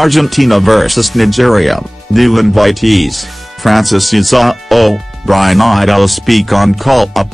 Argentina vs Nigeria, new invitees, Francis Uzoho, Brian Idowu speak on call-up.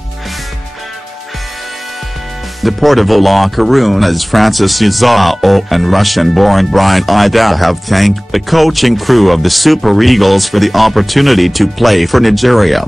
Deportivo La Coruña's Francis Uzoho and Russian-born Brian Idowu have thanked the coaching crew of the Super Eagles for the opportunity to play for Nigeria.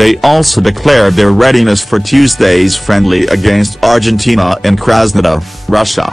They also declared their readiness for Tuesday's friendly against Argentina in Krasnodar, Russia.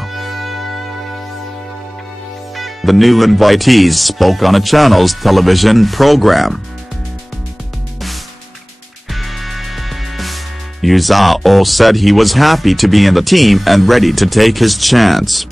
The new invitees spoke on a channel's television program. Uzoho said he was happy to be in the team and ready to take his chance.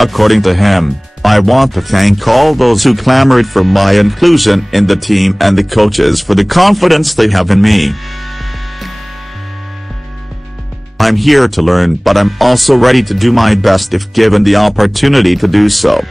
According to him, I want to thank all those who clamored for my inclusion in the team and the coaches for the confidence they have in me. I'm here to learn but I'm also ready to do my best if given the opportunity to do so.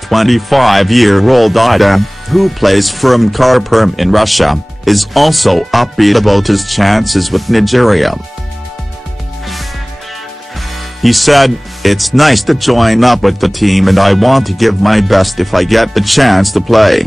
25-year-old Idowu, who plays for Amkar Perm in Russia, is also upbeat about his chances with Nigeria. He said, it's nice to join up with the team and I want to give my best if I get the chance to play.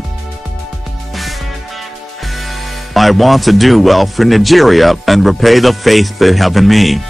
I want to do well for Nigeria and repay the faith they have in me.